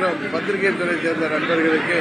மற்றும் பத்திரிகை துறை சேர்ந்த நண்பர்களுக்கு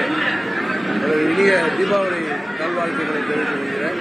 ஒரு இனிய தீபாவளி நல்வாழ்த்துக்களை தெரிவித்துக் கொள்கிறேன்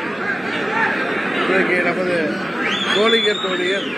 இன்றைக்கு நமது தோழிகர் தோழியர்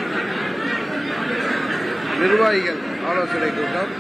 நிர்வாகிகள் ஆலோசனை கூட்டம்.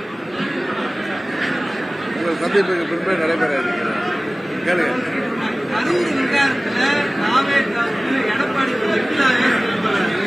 உங்கள் சந்திப்புக்கு பின்பு நடைபெற இருக்கிறது. கேளுங்க. எடப்பாடி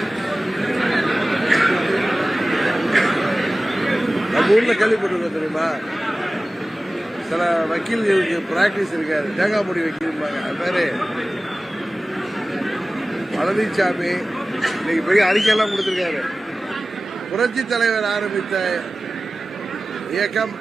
ஊர்ல கேள்விப்பட்டிருக்கோம் தெரியுமா? சில வக்கீல்களுக்கு பிராக்டிஸ் இருக்காது. தேங்காய் முடி வக்கீல்பாங்க அது பேரு பழனிசாமி இன்னைக்கு பெரிய அறிக்கையெல்லாம் கொடுத்துருக்காரு. புரட்சி தலைவர் ஆரம்பித்த இயக்கம்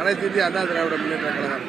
அனைத்து இந்திய அண்ணா திராவிட முன்னேற்ற கழகம்.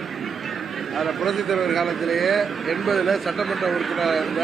அதில் புரட்சி தலைவர் காலத்திலேயே எண்பதில் சட்டமன்ற உறுப்பினராக இருந்த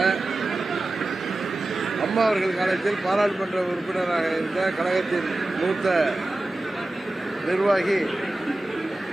அம்மா அவர்கள் காலத்தில் பாராளுமன்ற உறுப்பினராக இருந்த கழகத்தின் மூத்த நிர்வாகி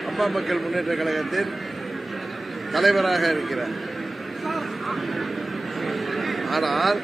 அம்மா மக்கள் முன்னேற்ற கழகத்தின் தலைவராக இருக்கிறார். ஆனால்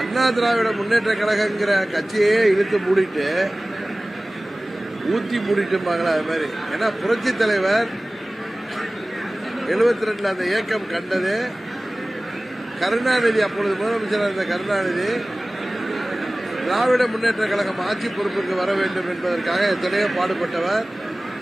அண்ணா திராவிட முன்னேற்ற கழகங்கிற கட்சியே இழுத்து மூடிட்டு ஊத்தி மூடிட்டுப்பாங்களா அது மாதிரி. ஏன்னா புரட்சி தலைவர் எழுபத்தி ரெண்டுல அந்த இயக்கம் கண்டது. கருணாநிதி அப்பொழுது முதலமைச்சராக இருந்த கருணாநிதி திராவிட முன்னேற்ற கழகம் ஆட்சி பொறுப்புக்கு வர வேண்டும் என்பதற்காக எத்தனையோ பாடுபட்டவர்.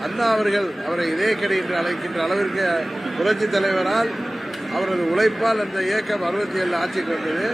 அண்ணா அவர்கள் அவரை இதே கடை என்று அழைக்கின்ற அளவிற்கு புரட்சி தலைவரால் அவரது உழைப்பால் அந்த இயக்கம் அறுபத்தி ஏழு ஆட்சிக்கு வந்தது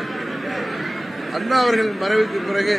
அண்ணா அவர்களின் மறைவுக்கு பிறகு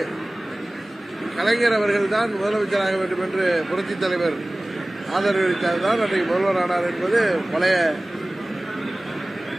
கலைஞர் அவர்கள் தான் முதலமைச்சராக வேண்டும் என்று புரட்சி தலைவர் ஆதரவளித்தார். தான் அன்றைக்கு முதல்வர் ஆனார் என்பது பழைய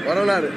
வரலாறு.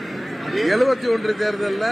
எழுபத்தி ஒன்று தேர்தலில்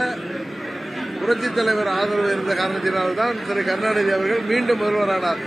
புரட்சி தலைவர் ஆதரவு இருந்த காரணத்தினால்தான் திரு கருணாநிதி அவர்கள் மீண்டும் முதல்வரானார்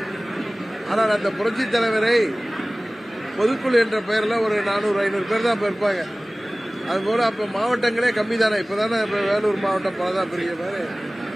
ஆனால் அந்த புரட்சி தலைவரை பொதுக்குழு என்ற பெயரில் ஒரு நானூறு ஐநூறு பேர் தான் இப்ப இருப்பாங்க அதுபோல அப்போ மாவட்டங்களே கம்மி தானே. இப்போ தானே இப்போ வேலூர் மாவட்டம் பலதான் பெரிய மாதிரி.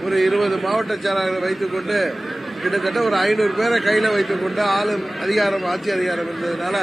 ஒரு இருபது மாவட்ட செயலாளர்களை வைத்துக்கொண்டு கிட்டத்தட்ட ஒரு ஐநூறு பேரை கையில் வைத்துக்கொண்டு ஆளும் அதிகாரம் ஆட்சி அதிகாரம் இருந்ததுனால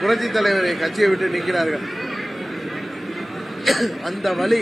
புரட்சி தலைவரை கட்சியை விட்டு நிற்கிறார்கள் அந்த வழி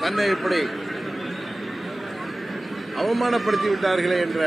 தன்னை இப்படி அவமானப்படுத்தி விட்டார்களே என்ற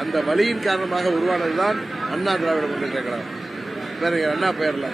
அந்த வழியின் காரணமாக உருவானதுதான் அண்ணா திராவிட முன்னேற்ற கழகம் வேற அண்ணா பெயர்ல.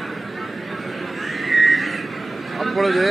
அப்பொழுது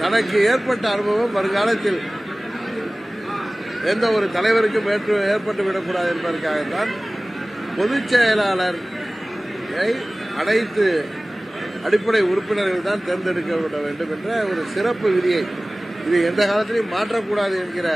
தனக்கு ஏற்பட்ட அனுபவம் வருங்காலத்தில் எந்த ஒரு தலைவருக்கும் ஏற்று ஏற்பட்டு விடக்கூடாது என்பதற்காகத்தான் பொதுச் செயலாளர் அனைத்து அடிப்படை உறுப்பினர்கள் தான் தேர்ந்தெடுக்கப்பட வேண்டும் என்ற ஒரு சிறப்பு விதியை இது எந்த காலத்திலையும் மாற்றக்கூடாது என்கிற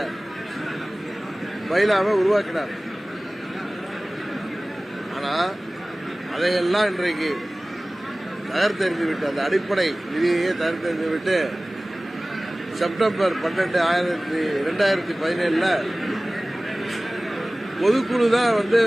பயிலாவை உருவாக்கினார். ஆனால் அதையெல்லாம் இன்றைக்கு தகர்த்தெறிந்து விட்டு அந்த அடிப்படை விதியையே தகர்த்தெறிந்து விட்டு செப்டம்பர் பன்னெண்டு ஆயிரத்தி ரெண்டாயிரத்தி பதினேழில் பொதுக்குழு தான் வந்து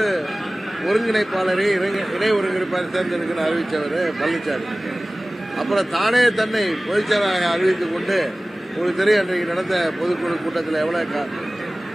ஒருங்கிணைப்பாளரை இணை- இணை ஒருங்கிணைப்பாளர் தேர்ந்தெடுக்கணும் அறிவித்தவர் பழனிசாமி அப்புறம் தானே தன்னை பொதுச்செயலாளராக அறிவித்துக் கொண்டு உங்களுக்கு தெரியும் அன்றைக்கு நடந்த பொதுக்குழு கூட்டத்தில் எவ்வளோ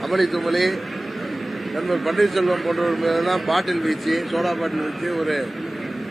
அமளி துமளி நண்பர் பன்னீர்செல்வம் போன்றவர் மீதெல்லாம் பாட்டில் வீச்சு சோடா பாட்டில் வீச்சு ஒரு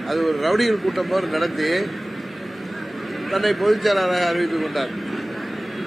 அது ஒரு ரவுடிகள் கூட்டம் போல் நடத்தி தன்னை பொதுச்செயலாளராக அறிவித்துக் கொண்டார்.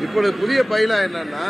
இப்பொழுது புதிய பயிலா என்னன்னா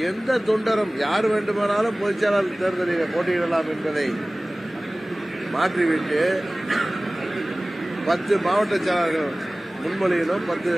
எந்த தொண்டரும் யார் வேண்டுமானாலும் பொதுச்செயலாளர் தேர்தலில் போட்டியிடலாம் என்பதை மாற்றிவிட்டு பத்து மாவட்ட செயலாளர்கள் முன்மொழியினும் பத்து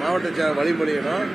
மாவட்ட செயலாளர் வழிமொழியணும்.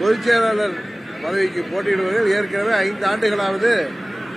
பொதுச் செயலாளர் பதவிக்கு போட்டியிடுவதில் ஏற்கனவே ஐந்து ஆண்டுகளாவது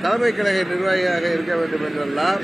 தலைமை கழக நிர்வாகியாக இருக்க வேண்டும் என்றெல்லாம்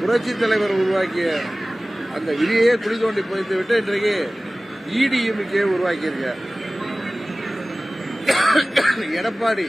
புரட்சி தலைவர் உருவாக்கிய அந்த விதியையே குடி தோண்டி புதைத்து விட்டு இன்றைக்கு இடிஎம்கே உருவாக்கியிருக்கார். எடப்பாடி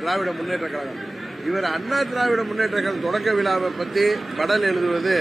திராவிட முன்னேற்ற கழகம். இவர் அண்ணா திராவிட முன்னேற்ற கழகம் தொடக்க விழாவை பத்தி படல் எழுதுவது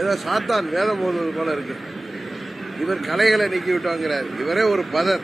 ஏதோ சாத்தான் வேதம் போதுவது போல இருக்கு. இவர் கலைகளை நீக்கி விட்டோங்கிறார். இவரே ஒரு பதர்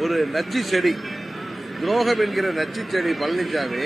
ஒரு நச்சு செடி. துரோகம் என்கிற நச்சு செடி பழனிசாமி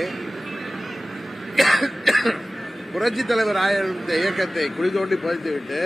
புரட்சி தலைவர் ஆயிருந்த இயக்கத்தை குளிதோண்டி பதித்து விட்டு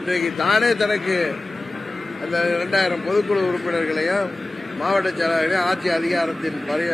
இன்றைக்கு தானே தனக்கு அந்த இரண்டாயிரம் பொதுக்குழு உறுப்பினர்களையும் மாவட்ட செயலாளர்களையும் ஆட்சி அதிகாரத்தின் பரிய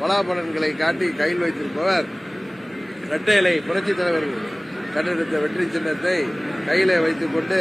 பலாபலன்களை காட்டி கையில் வைத்திருப்பவர் இரட்டையிலை புரட்சி தலைவர் கண்டெடுத்த வெற்றி சின்னத்தை கையிலே வைத்துக்கொண்டு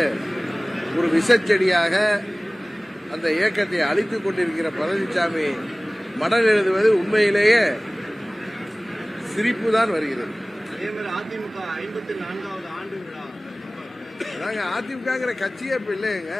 ஒரு விஷச்செடியாக அந்த இயக்கத்தை அழித்துக் கொண்டிருக்கிற பழனிசாமி மடல் எழுதுவது உண்மையிலேயே சிரிப்பு தான் வருகிறது. அதே மாதிரி அதிமுக ஐம்பத்தி நான்காவது ஆண்டு விழா. நாங்க அதிமுகங்கிற கட்சியே இப்ப இல்லைங்க.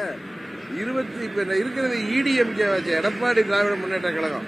இருபத்தி இப்ப இருக்கிறது இடிஎம்கே வச்ச எடப்பாடி திராவிட முன்னேற்ற கழகம்.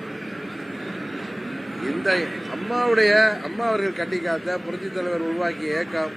இந்த அம்மாவுடைய அம்மா அவர்கள் கட்டி காத்த புரட்சி தலைவர் உருவாக்கிய இயக்கம்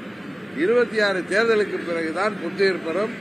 இருபத்தி ஆறு தேர்தலுக்கு பிறகுதான் புத்துயிர் பெறும்.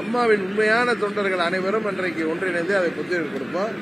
அம்மாவின் உண்மையான தொண்டர்கள் அனைவரும் அன்றைக்கு ஒன்றிணைந்து அதை புத்துயிர் கொடுப்போம்.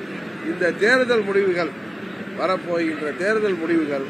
இந்த தேர்தல் முடிவுகள் வரப்போகின்ற தேர்தல் முடிவுகள்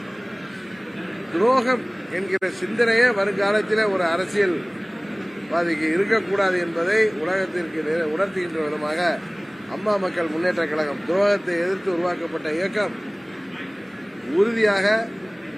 துரோகம் என்கிற சிந்தனையே வருங்காலத்தில் ஒரு அரசியல் பாதிக்கு இருக்கக்கூடாது என்பதை உலகத்திற்கு உணர்த்துகின்ற விதமாக அம்மா மக்கள் முன்னேற்ற கழகம் துரோகத்தை எதிர்த்து உருவாக்கப்பட்ட இயக்கம் உறுதியாக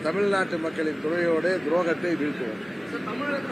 தமிழ்நாட்டு மக்களின் துணையோடு துரோகத்தை வீழ்த்துவோம்.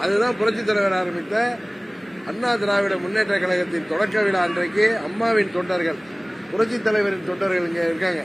அதுதான் புரட்சித் தலைவர் ஆரம்பித்த அண்ணா திராவிட முன்னேற்ற கழகத்தின் தொடக்க விழா அன்றைக்கு அம்மாவின் தொண்டர்கள் புரட்சி தலைவரின் தொண்டர்கள் இங்கே இருக்காங்க.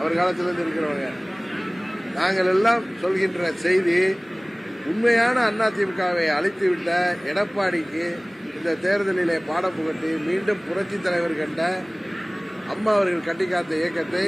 அவர் காலத்திலிருந்து இருக்கிறவங்க. நாங்கள் எல்லாம் சொல்கின்ற செய்தி உண்மையான அதிமுகவை அழித்துவிட்ட எடப்பாடிக்கு இந்த தேர்தலிலே பாடம் புகட்டி மீண்டும் புரட்சித் தலைவர் கண்ட அம்மா அவர்கள் கட்டி காத்த இயக்கத்தை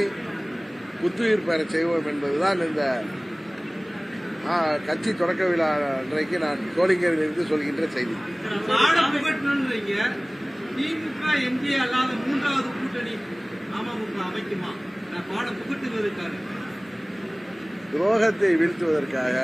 புத்துயிர் பெறச் செய்வோம் என்பதுதான் இந்த கட்சி தொடக்க விழா அன்றைக்கு நான் சோளிங்கரில் இருந்து சொல்கின்ற செய்தி. திமுக எம்ஜிஏ அல்லாத மூன்றாவது கூட்டணி அமமுக அமைக்குமா? நான் பாடம் புகட்டுவதற்காக. துரோகத்தை வீழ்த்துவதற்காக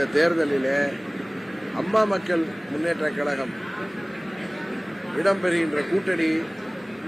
இந்த தேர்தலிலே அம்மா மக்கள் முன்னேற்ற கழகம் இடம்பெறுகின்ற கூட்டணி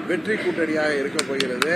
வெற்றி கூட்டணியாக இருக்கப் போகிறது.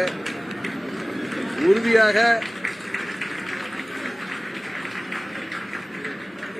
உறுதியாக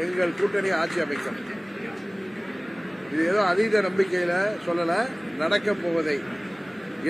எங்கள் கூட்டணி ஆட்சி அமைக்கும். இது ஏதோ அதீத நம்பிக்கையில சொல்லல நடக்க போவதை.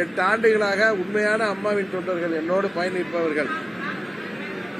எட்டு ஆண்டுகளாக உண்மையான அம்மாவின் தொண்டர்கள் என்னோடு பயணிப்பவர்கள்.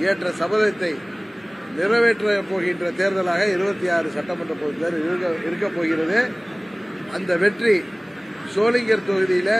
ஏற்ற சபதத்தை நிறைவேற்ற போகின்ற தேர்தலாக இருபத்தி ஆறு சட்டமன்ற பொதுத் தேர்தல் இருக்க- இருக்கப் போகிறது. அந்த வெற்றி சோளிங்கர் தொகுதியில்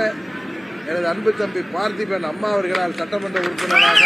எனது அன்பு தம்பி பார்த்திபன் அம்மா அவர்களால் சட்டமன்ற உறுப்பினராக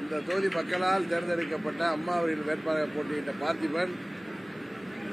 இந்த தொகுதி மக்களால் தேர்ந்தெடுக்கப்பட்ட அம்மா அவர்கள் வேட்பாளர் போட்டியிட்ட பார்த்திபன்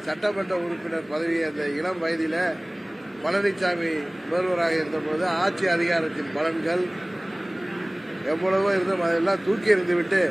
சட்டமன்ற உறுப்பினர் பதவியை அந்த இளம் வயதில் பழனிசாமி முதல்வராக இருந்தபோது ஆட்சி அதிகாரத்தின் பலன்கள் எவ்வளவோ இருந்தோம் அதெல்லாம் தூக்கி எறிந்துவிட்டு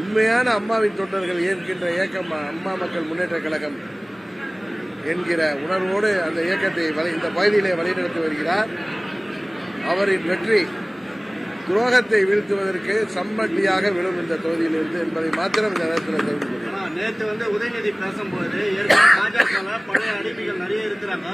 உண்மையான அம்மாவின் தொண்டர்கள் ஏற்கின்ற இயக்கம் அம்மா மக்கள் முன்னேற்ற கழகம் என்கிற உணர்வோடு அந்த இயக்கத்தை இந்த பகுதியிலே வழிநடத்தி வருகிறார். அவரின் வெற்றி துரோகத்தை வீழ்த்துவதற்கு சம்மட்டியாக விழும் இந்த தொகுதியிலிருந்து என்பதை மாத்திரம் இந்த நேரத்தில் தெரிந்து கொள்கிறேன். நேத்து வந்து உதயநிதி பேசும்போது பாஜகல பழைய அடிமைகள் நிறைய இருக்கிறாங்க.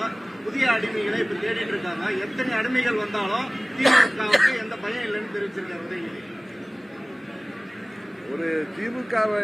புதிய அடிமைகளை இப்ப தேடிட்டு இருக்காங்க. எத்தனை அடிமைகள் வந்தாலும் திமுகவுக்கு எந்த பயம் இல்லைன்னு தெரிவிச்சிருக்காரு உதயநிதி. ஒரு திமுகவை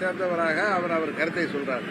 சேர்ந்தவராக அவர் அவர் கருத்தை சொல்றார்.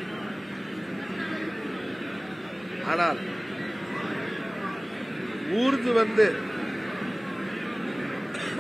ஆனால் ஊர்ந்து வந்து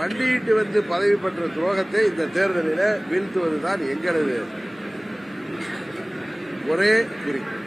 மண்டியிட்டு வந்து பதவி பெற்ற துரோகத்தை இந்த தேர்தலில் வீழ்த்துவதுதான் எங்களது ஒரே குறி தான்.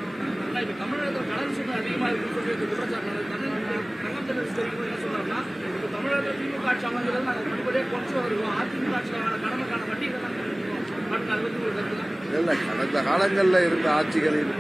கடந்த காலங்களில் இருந்த ஆட்சிகளில்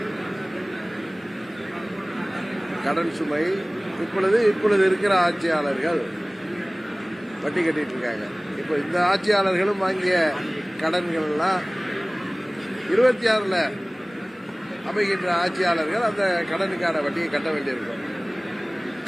கடன் சுமை இப்பொழுது இப்பொழுது இருக்கிற ஆட்சியாளர்கள் வட்டி கட்டிட்டு இருக்காங்க இப்போ இந்த ஆட்சியாளர்களும் வாங்கிய கடன்கள் எல்லாம் இருபத்தி ஆறில் அமைகின்ற ஆட்சியாளர்கள் அந்த கடனுக்கான வட்டியை கட்ட வேண்டியிருக்கும்.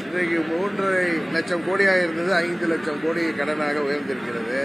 இன்றைக்கு மூன்றரை லட்சம் கோடியாக இருந்தது ஐந்து லட்சம் கோடி கடனாக உயர்ந்திருக்கிறது.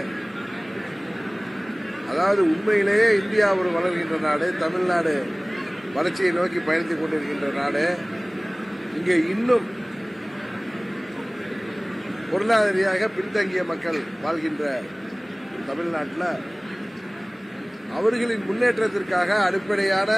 அதாவது உண்மையிலேயே இந்தியா ஒரு வளர்கின்ற நாடு தமிழ்நாடு வளர்ச்சியை நோக்கி பயணித்துக் கொண்டிருக்கின்ற நாடு. இங்கே இன்னும் பொருளாதார ரீதியாக பின்தங்கிய மக்கள் வாழ்கின்ற தமிழ்நாட்டில் அவர்களின் முன்னேற்றத்திற்காக அடிப்படையான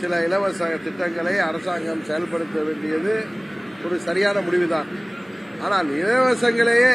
சில இலவச திட்டங்களை அரசாங்கம் செயல்படுத்த வேண்டியது ஒரு சரியான முடிவுதான். ஆனால் இலவசங்களையே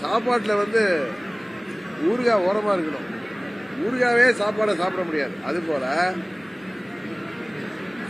சாப்பாட்டில் வந்து ஊறுகாய் ஓரமாக இருக்கணும். ஊறுகாவே சாப்பாடை சாப்பிட முடியாது. அதுபோல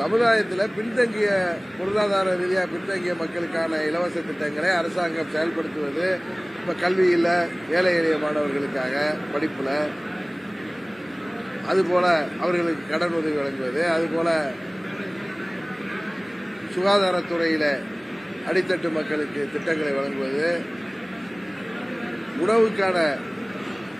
சமுதாயத்தில் பின்தங்கிய பொருளாதார ரீதியாக பின்தங்கிய மக்களுக்கான இலவச திட்டங்களை அரசாங்கம் செயல்படுத்துவது இப்போ கல்வியில் ஏழை எளிய மாணவர்களுக்காக படிப்பில். அதுபோல அவர்களுக்கு கடன் உதவி வழங்குவது அதுபோல சுகாதாரத்துறையில் அடித்தட்டு மக்களுக்கு திட்டங்களை வழங்குவது. உணவுக்கான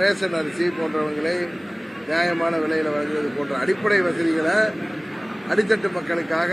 ரேஷன் அரிசி போன்றவங்களை நியாயமான விலையில் வழங்குவது போன்ற அடிப்படை வசதிகளை அடித்தட்டு மக்களுக்காக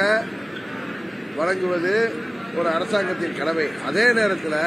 வழங்குவது ஒரு அரசாங்கத்தின் கடமை. அதே நேரத்தில்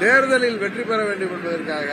தேர்தலில் வெற்றி பெற வேண்டும் என்பதற்காக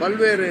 பல்வேறு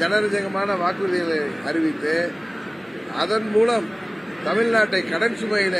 ஜனரஞ்சகமான வாக்குறுதிகளை அறிவித்து அதன் மூலம் தமிழ்நாட்டை கடன் சுமையில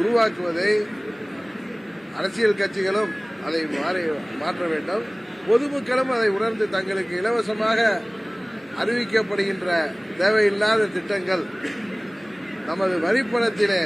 உருவாக்குவதை அரசியல் கட்சிகளும் அதை மாறி மாற்ற வேண்டும். பொதுமக்களும் அதை உணர்ந்து தங்களுக்கு இலவசமாக அறிவிக்கப்படுகின்ற தேவையில்லாத திட்டங்கள் நமது வரிப்பணத்திலே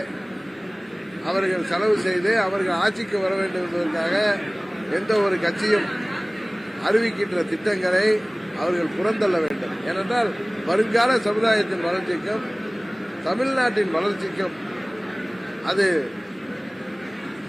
அவர்கள் செலவு செய்து அவர்கள் ஆட்சிக்கு வர வேண்டும் என்பதற்காக எந்த ஒரு கட்சியும் அறிவிக்கின்ற திட்டங்களை அவர்கள் புறந்தள்ள வேண்டும். ஏனென்றால் வருங்கால சமுதாயத்தின் வளர்ச்சிக்கும் தமிழ்நாட்டின் வளர்ச்சிக்கும் அது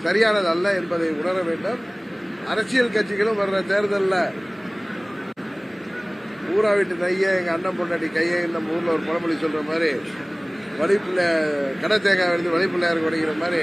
சரியானது அல்ல என்பதை உணர வேண்டும். அரசியல் கட்சிகளும் வர்ற தேர்தலில் ஊரா வீட்டு கையை எங்கள் அண்ணன் பொண்டாட்டி கையை நம்ம ஊரில் ஒரு பழமொழி சொல்கிற மாதிரி வழிப்பிள்ளை கடை தேங்காய் எடுத்து வழிப்பிள்ளையாருக்கு உடைக்கிற மாதிரி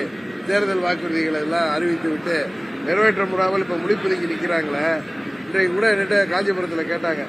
தேர்தல் வாக்குறுதிகளை எல்லாம் அறிவித்து விட்டு நிறைவேற்ற முடியாமல் இப்போ முடிப்பிலிக்கு நிற்கிறாங்களே இன்றைக்கு கூட என்கிட்ட காஞ்சிபுரத்தில் கேட்டாங்க.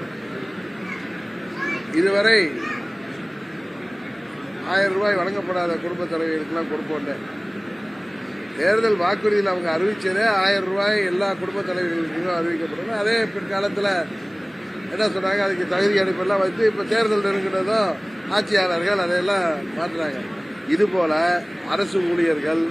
இதுவரை ஆயிரம் ரூபாய் வழங்கப்படாத குடும்ப தலைவர்களுக்கெல்லாம் கொடுப்போன்னு தேர்தல் வாக்குறுதியில் அவங்க அறிவித்ததே ஆயிரம் ரூபாய் எல்லா குடும்ப தலைவர்களுக்கும் அறிவிக்கப்படும். அதே பிற்காலத்தில் என்ன சொன்னாங்க? அதுக்கு தகுதி அனுப்பெல்லாம் வந்து இப்போ தேர்தல் நெருங்கினதும் ஆட்சியாளர்கள் அதையெல்லாம் மாற்றுறாங்க. இதுபோல் அரசு ஊழியர்கள்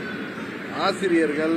ஆசிரியர்கள்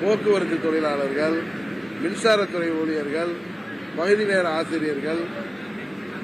போக்குவரத்து தொழிலாளர்கள் மின்சாரத்துறை ஊழியர்கள் பகுதி நேர ஆசிரியர்கள்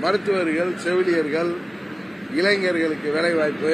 மருத்துவர்கள் செவிலியர்கள் இளைஞர்களுக்கு வேலைவாய்ப்பு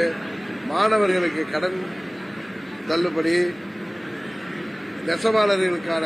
மாணவர்களுக்கு கடன் தள்ளுபடி நெசவாளர்களுக்கான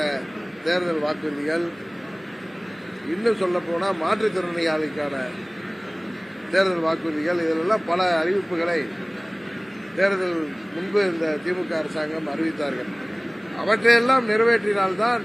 தேர்தல் வாக்குறுதிகள் இன்னும் சொல்ல போனா மாற்றுத்திறனாளிக்கான தேர்தல் வாக்குறுதிகள் இதிலெல்லாம் பல அறிவிப்புகளை தேர்தல் முன்பு இந்த திமுக அரசாங்கம் அறிவித்தார்கள். அவற்றையெல்லாம் நிறைவேற்றினால்தான்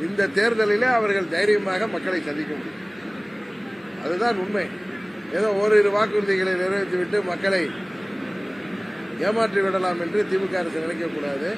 இந்த தேர்தலிலே அவர்கள் தைரியமாக மக்களை சந்திக்க முடியும். அதுதான் உண்மை. ஏதோ ஓரிரு வாக்குறுதிகளை நிறைவேற்றிவிட்டு மக்களை ஏமாற்றி விடலாம் என்று திமுக அரசு நினைக்கக்கூடாது.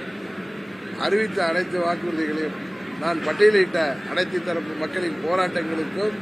அறிவித்த அனைத்து வாக்குறுதிகளையும் நான் பட்டியலிட்ட அனைத்து தரப்பு மக்களின் போராட்டங்களுக்கும்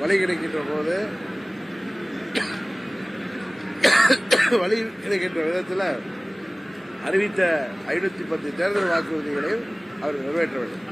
வழி கிடைக்கின்ற போது வழி கிடைக்கின்ற விதத்தில் அறிவித்த ஐநூத்தி பத்து தேர்தல் வாக்குறுதிகளையும் அவர் நிறைவேற்ற வேண்டும்.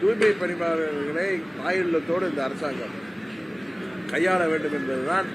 தூய்மை பணியாளர்களை தாயுள்ளத்தோடு இந்த அரசாங்கம் கையாள வேண்டும் என்பதுதான்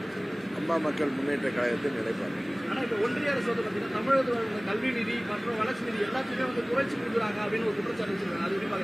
அம்மா மக்கள் முன்னேற்ற கழகத்தின் நிலைப்பாடு. ஆனால் இப்போ ஒன்றிய அரசு வந்து பார்த்தீங்கன்னா தமிழகத்தில் உள்ள கல்வி நிதி மற்றும் வளர்ச்சி நிதி எல்லாத்தையுமே வந்து குறைச்சி கொடுக்குறாங்க அப்படின்னு ஒரு குற்றச்சாட்டு வச்சிருக்காங்க. அது எப்படி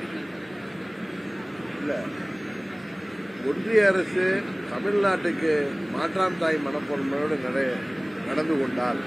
ஒன்றிய அரசு தமிழ்நாட்டுக்கு மாற்றாம் தாய் மனப்பொருமையோடு நட- நடந்து கொண்டால்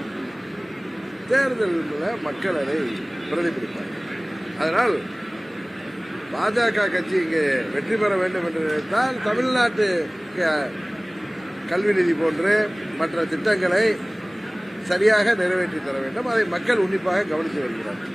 தேர்தலில் மக்கள் அதை பிரதிபலிப்பார் அதனால் பாஜக கட்சி இங்கே வெற்றி பெற வேண்டும் என்று நினைத்தால் தமிழ்நாட்டு கல்வி நிதி போன்று மற்ற திட்டங்களை சரியாக நிறைவேற்றி தர வேண்டும். அதை மக்கள் உன்னிப்பாக கவனித்து வருகிறார்கள்.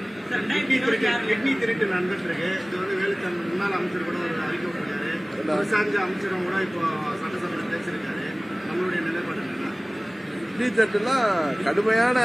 கிட்னி திருட்டு நடந்துட்டு இது வந்து வேலுத்தன் முன்னாள் அமைச்சர் கூட ஒரு அறிக்கை விட்டாரு என்ன? விசாரிச்ச அமைச்சரும் கூட இப்போ சட்டசபையில் பேசியிருக்காரு. நம்மளுடைய நிலைப்பாடு என்ன? கிட்னி தட்டுலாம் கடுமையான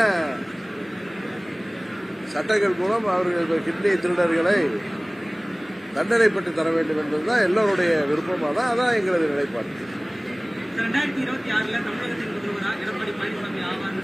சட்டங்கள் மூலம் அவர்கள் கிட்னி திருடர்களை தண்டனைப்பட்டு தர வேண்டும் என்பதுதான் எல்லோருடைய விருப்பமாக தான் அதான் எங்களது நிலைப்பாடு. ரெண்டாயிரத்தி இருபத்தி ஆறுல தமிழகத்தின் முதல்வராக எடப்பாடி பழனிசாமி ஆவார்னு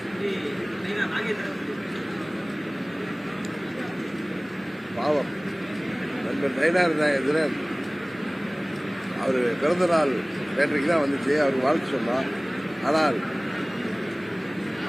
பாவம். நண்பர் நயினார் நாயந்திரன் அவர் பிறந்த நாள் நேற்றைக்கு தான் வந்துச்சு. அவர் வாழ்த்து சொன்னார். ஆனால்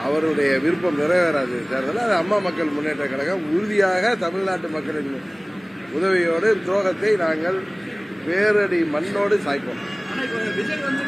அவருடைய விருப்பம் நிறைவேறாது. தேர்தலில் அது அம்மா மக்கள் முன்னேற்ற கழகம் உறுதியாக தமிழ்நாட்டு மக்களின் உதவியோடு துரோகத்தை நாங்கள் பேரடி மண்ணோடு சாய்ப்போம். விஜய் வந்து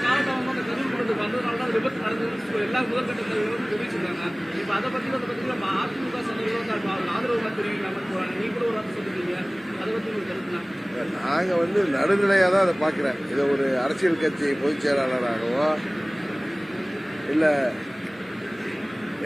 விபத்து நடந்தது எல்லா முதற்கட்ட தலைவர்களும் தெரிவிச்சிருக்காங்க. இப்ப அதை பத்தி அதை பாத்தீங்கன்னா நம்ம அதிமுக சந்தைகளும் வந்து அவங்க ஆதரவு தெரிவிக்காம போறாங்க. நீங்க கூட ஒரு வார்த்தை சொல்லிருக்கீங்க அதை பத்தி உங்களுக்கு கருத்துனா? நாங்கள் வந்து நடுநிலையாக தான் அதை பார்க்குறேன் இதை ஒரு அரசியல் கட்சி பொதுச் செயலாளராகவோ இல்லை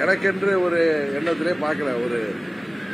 எனக்கென்று ஒரு எண்ணத்திலே பார்க்கல ஒரு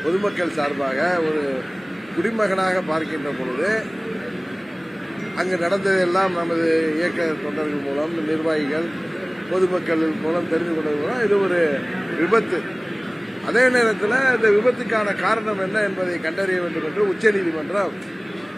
பொதுமக்கள் சார்பாக ஒரு குடிமகனாக பார்க்கின்ற பொழுது அங்கு நடந்ததெல்லாம் நமது இயக்க தொண்டர்கள் மூலம் நிர்வாகிகள் பொதுமக்கள் மூலம் தெரிந்து கொண்டது இது ஒரு விபத்து. அதே நேரத்தில் இந்த விபத்துக்கான காரணம் என்ன என்பதை கண்டறிய வேண்டும் என்று உச்சநீதிமன்றம்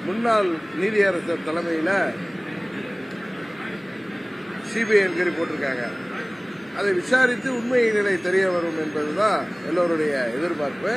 முன்னாள் நீதியரசர் தலைமையில் சிபிஐ என்கொயரி போட்டிருக்காங்க. அதை விசாரித்து உண்மை நிலை தெரிய வரும் என்பதுதான் எல்லோருடைய எதிர்பார்ப்பு.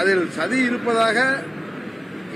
அதில் சதி இருப்பதாக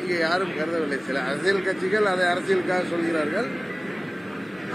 இங்கே யாரும் கருதவில்லை. சில அரசியல் கட்சிகள் அதை அரசியலுக்காக சொல்கிறார்கள்.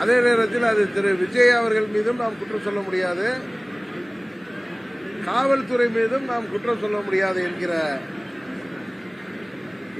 அதே நேரத்தில் அது திரு விஜய் அவர்கள் மீதும் நாம் குற்றம் சொல்ல முடியாது. காவல்துறை மீதும் நாம் குற்றம் சொல்ல முடியாது என்கிற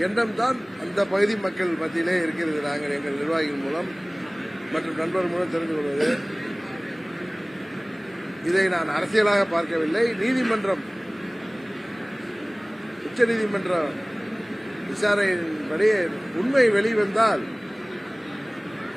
எண்ணம் தான் அந்த பகுதி மக்கள் மத்தியிலே இருக்கிறது. நாங்கள் எங்கள் நிர்வாகிகள் மூலம் மற்றும் நண்பர்கள் மூலம் தெரிந்து கொள்வது. இதை நான் அரசியலாக பார்க்கவில்லை. நீதிமன்றம் உச்ச நீதிமன்றம் விசாரணையின்படி உண்மை வெளிவந்தால்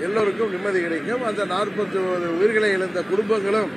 எல்லோருக்கும் நிம்மதி கிடைக்கும். அந்த நாற்பத்தி உயிர்களை இழந்த குடும்பங்களும்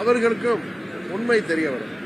அவர்களுக்கும் உண்மை தெரிய வரும்.